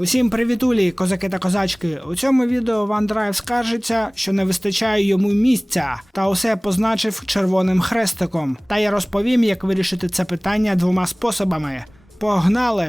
Усім привітулі, козаки та козачки. У цьому відео OneDrive скаржиться, що не вистачає йому місця, та усе позначив червоним хрестиком. Та я розповім, як вирішити це питання двома способами. Погнали!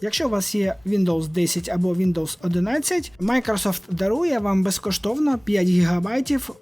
Якщо у вас є Windows 10 або Windows 11, Microsoft дарує вам безкоштовно 5 ГБ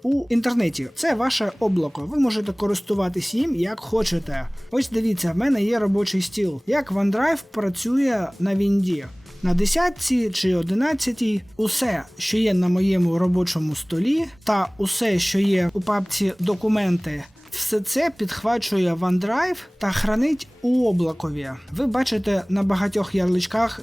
у інтернеті. Це ваше облако. Ви можете користуватись їм як хочете. Ось дивіться, в мене є робочий стіл. Як OneDrive працює на Вінді. На 10 чи 11 усе, що є на моєму робочому столі, та усе, що є у папці документи, все це підхвачує OneDrive та хранить у облакові. Ви бачите на багатьох ярличках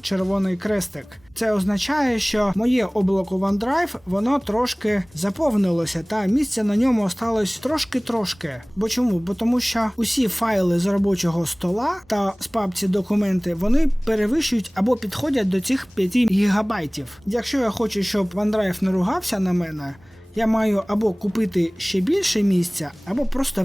червоний крестик. Це означає, що моє облако OneDrive воно трошки заповнилося, та місця на ньому осталось трошки-трошки. Бо чому? Бо тому що усі файли з робочого стола та з папці документи вони перевищують або підходять до цих 5 гігабайтів. Якщо я хочу, щоб OneDrive не ругався на мене. Я маю або купити ще більше місця, або просто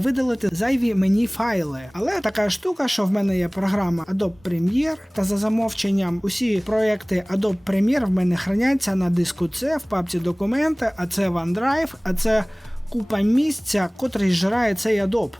видалити зайві мені файли. Але така штука, що в мене є програма Adobe Premiere, та за замовченням усі проекти Adobe Premiere в мене храняться на диску C в папці документи, а це OneDrive, а це купа місця, котрий зжирає цей Adobe.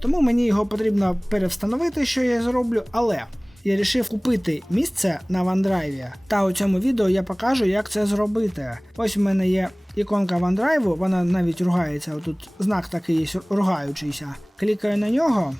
Тому мені його потрібно перевстановити, що я зроблю, але я вирішив купити місце на OneDrive, та у цьому відео я покажу, як це зробити. Ось у мене є іконка OneDrive, вона навіть ругається, тут знак такий є ругаючийся. Клікаю на нього.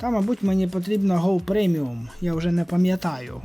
Та, мабуть, мені потрібно Go Premium, я вже не пам'ятаю.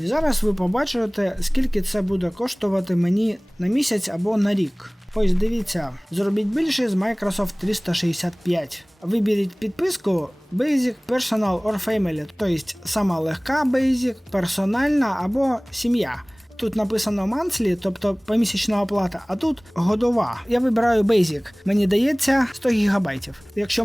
І зараз ви побачите, скільки це буде коштувати мені на місяць або на рік. Ось дивіться, зробіть більше з Microsoft 365. Виберіть підписку Basic, Personal or Family, тобто сама легка Basic, персональна або сім'я. Тут написано monthly, тобто помісячна оплата, а тут годова. Я вибираю Basic. Мені дається 100 ГБ. Якщо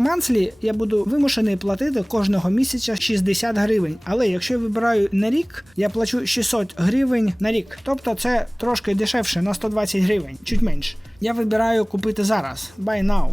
monthly, я буду вимушений платити кожного місяця 60 гривень. Але якщо я вибираю на рік, я плачу 600 гривень на рік. Тобто це трошки дешевше на 120 гривень, чуть менше. Я вибираю купити зараз. Buy now.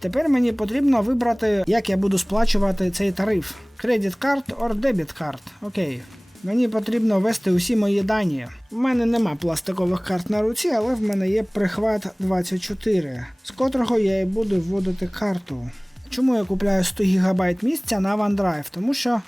Тепер мені потрібно вибрати, як я буду сплачувати цей тариф. Credit card or debit card. Окей. Мені потрібно ввести усі мої дані. У мене нема пластикових карт на руці, але в мене є прихват 24, з котрого я і буду вводити карту. Чому я купляю 100 ГБ місця на OneDrive? Тому що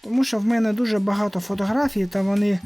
тому що в мене дуже багато фотографій, та вони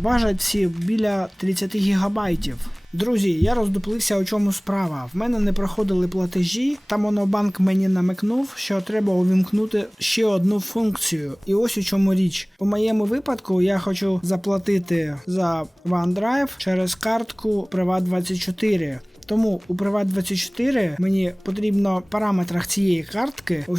важать всі біля 30 гігабайтів. Друзі, я роздуплився, у чому справа. В мене не проходили платежі, та Монобанк мені намикнув, що треба увімкнути ще одну функцію. І ось у чому річ. У моєму випадку я хочу заплатити за OneDrive через картку Privat24. Тому у Privat24 мені потрібно в параметрах цієї картки. У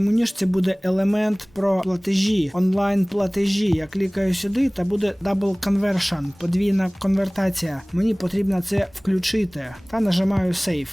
ніжці буде елемент про платежі, онлайн платежі. Я клікаю сюди та буде Double Conversion, подвійна конвертація. Мені потрібно це включити та нажимаю Save.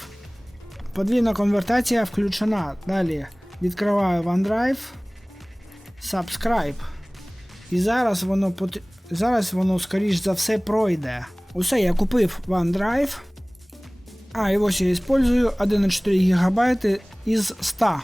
Подвійна конвертація включена. Далі відкриваю OneDrive, Subscribe. І зараз воно пот... зараз воно скоріш за все пройде. Усе я купив OneDrive. А, і ось я использую 1,4 ГБ із 100.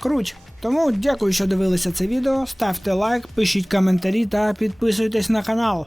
Круть. Тому дякую, що дивилися це відео. Ставте лайк, пишіть коментарі та підписуйтесь на канал.